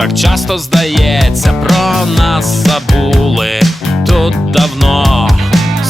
Так часто здається, про нас забули тут давно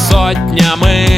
сотнями.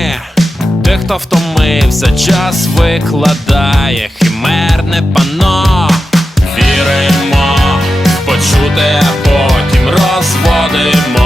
Тих, хто втомився, час викладає химерне пано. Віримо почуте, а потім розводимо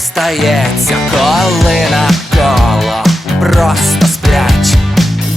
Стається, коли навколо просто сплять,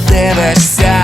дивишся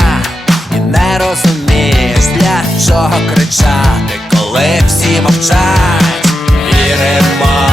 і не розумієш, для чого кричати, коли всі мовчать. Віримо,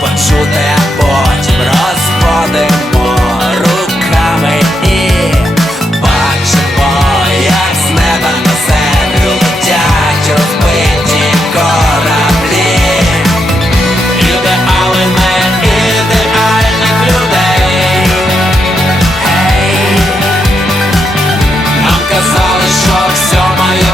почути, а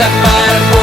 tapar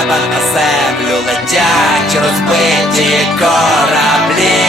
неба на землю летять розбиті кораблі.